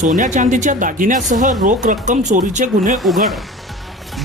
सोन्या चांदीच्या दागिन्यासह रोख रक्कम चोरीचे गुन्हे उघड.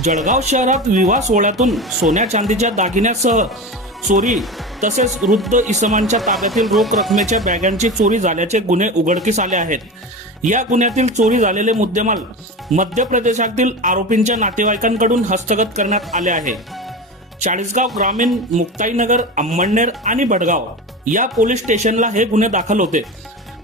जळगाव शहरात विवाह सोहळ्यातून सोन्या चांदीच्या दागिन्यासह चोरी तसेच वृद्ध इसमांच्या ताब्यातील रोख रकमेच्या बॅगांची चोरी झाल्याचे गुन्हे उघडकीस आले आहेत. या गुन्ह्यातील चोरी झालेले मुद्देमाल मध्य प्रदेशातील आरोपींच्या नातेवाईकांकडून हस्तगत करण्यात आले आहे. चाळीसगाव ग्रामीण मुक्ताईनगर अंमळनेर आणि भडगाव या पोलीस स्टेशनला हे गुन्हे दाखल होते.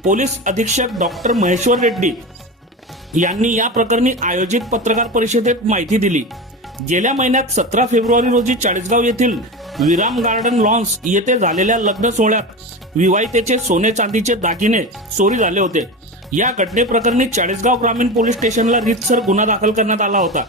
पोलीस अधीक्षक डॉक्टर महेश्वर रेड्डी यांनी या प्रकरणी आयोजित पत्रकार परिषदेत माहिती दिली. गेल्या महिन्यात सतरा फेब्रुवारी रोजी चाळीसगाव येथील विराम गार्डन लॉन्स येथे झालेल्या लग्न सोहळ्यात विवाहितेचे सोने चांदीचे दागिने चोरी झाले होते. या घटनेप्रकरणी चाळीसगाव ग्रामीण पोलीस स्टेशनला रीतसर गुन्हा दाखल करण्यात आला होता.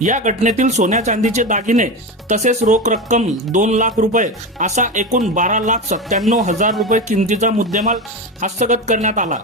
या घटनेतील सोन्या चांदीचे दागिने तसेच रोख रक्कम दोन लाख रुपये असा एकूण बारा लाख सत्त्याण्णव हजार रुपये किमतीचा मुद्देमाल हस्तगत करण्यात आला.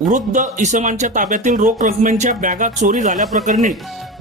वृद्ध इसमांच्या ताब्यातील रोख रकमेच्या बॅगा चोरी झाल्याप्रकरणी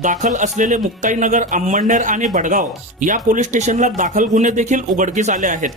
दाखल असलेले मुक्ताईनगर अंमळनेर आणि भडगाव या पोलीस स्टेशनला दाखल गुन्हे देखील उघडकीस आले आहेत.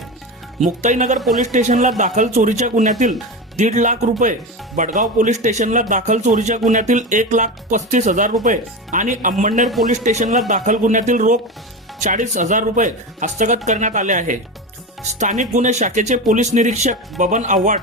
मुक्ताईनगर पोलीस स्टेशनला दाखल चोरीच्या गुन्ह्यातील दीड लाख रुपये वडगाव पोलीस स्टेशनला दाखल चोरीच्या गुन्ह्यातील एक लाख पस्तीस हजार रुपये आणि अंमळनेर पोलीस स्टेशनला दाखल गुन्ह्यातील रोख चाळीस हजार रुपये हस्तगत करण्यात आले आहे. स्थानिक गुन्हे शाखेचे पोलीस निरीक्षक बबन आव्हाड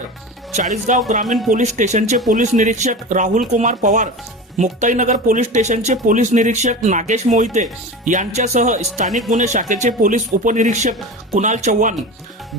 चाळीसगाव ग्रामीण पोलीस स्टेशनचे पोलीस निरीक्षक राहुल कुमार पवार मुक्ताईनगर पोलीस स्टेशनचे पोलीस निरीक्षक नागेश मोहिते यांच्यासह स्थानिक गुन्हे शाखेचे पोलीस उपनिरीक्षक Kunal Chavan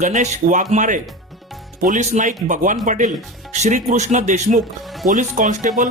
Ganesh Waghmare police Naik Bhagwan Patil Shrikrishna Deshmukh police constable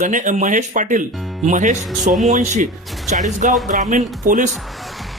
गणे महेश पाटील महेश सोमवंशी चाळीसगाव ग्रामीण पोलीस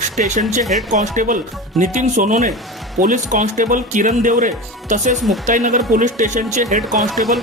स्टेशनचे head constable Nitin Sonone police constable Kiran Deore तसेच मुक्ताईनगर पोलीस स्टेशनचे head constable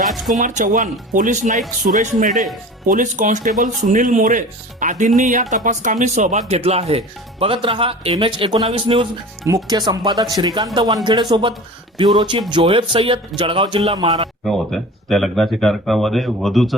Rajkumar Chavan police Naik Suresh Medhe police constable Sunil More आदींनी या तपासकामी सहभाग घेतला आहे. बघत रहा एम एच एकोणावीस न्यूज. मुख्य संपादक श्रीकांत वानखेडे सोबत ब्युरो चीफ जोहेब सय्यद जळगाव जिल्हा महाराष्ट्र. हो, होते. त्या लग्नाच्या कार्यक्रमामध्ये वधूच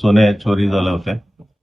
सोने चोरी झाले होते.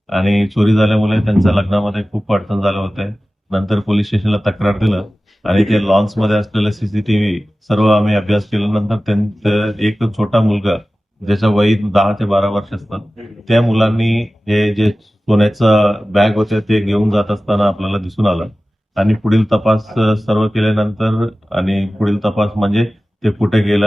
आणि चोरी झाल्यामुळे त्यांच्या लग्नामध्ये खूप अडचण झाले होते. नंतर पोलीस स्टेशनला तक्रार दिलं. आणि ते लॉन्समध्ये असलेलं सीसीटीव्ही सर्व आम्ही अभ्यास केल्यानंतर त्यांचं एक छोटा मुलगा ज्याचं वय दहा ते बारा वर्ष असतात त्या मुलांनी हे जे सोन्याचं बॅग होते ते घेऊन जात असताना आपल्याला दिसून आलं. आणि पुढील तपास सर्व केल्यानंतर आणि पुढील तपास म्हणजे ते कुठे गेलं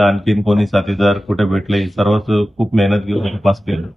आणखीन कोणी साथीदार कुठे भेटले हे सर्वच खूप मेहनत घेऊन तपास केलं.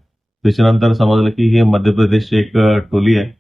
त्याच्यानंतर समजलं की ही मध्य प्रदेशची एक टोली आहे.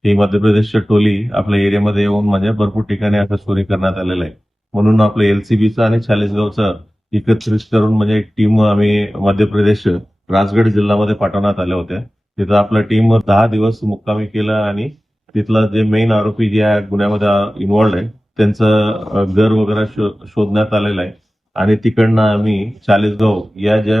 ही मध्य प्रदेशची टोली आपल्या एरियामध्ये येऊन म्हणजे भरपूर ठिकाणी असं चोरी करण्यात आलेलं आहे. म्हणून आपलं एलसीबीचं आणि चाळीसगावचं एकत्रित करून म्हणजे एक टीम आम्ही मध्य प्रदेश राजगड जिल्ह्यामध्ये पाठवण्यात आल्या होत्या. तिथं आपलं टीम दहा दिवस मुक्कामी केलं आणि तिथला जे मेन आरोपी जे या गुन्ह्यामध्ये इन्व्हॉल्ड आहे त्यांचं घर वगैरे शोधण्यात आलेलं आहे. आणि तिकडनं आम्ही चाळीसगाव या ज्या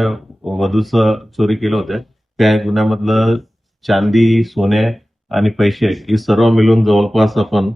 वधूच चोरी केलं होत्या त्या गुन्ह्यामधलं चांदी सोने आणि पैसे हे सर्व मिळून जवळपास आपण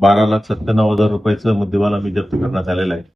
बारा लाख सत्त्याण्णव हजार रुपयाचं मुद्देमाल आम्ही जप्त करण्यात आलेला आहे.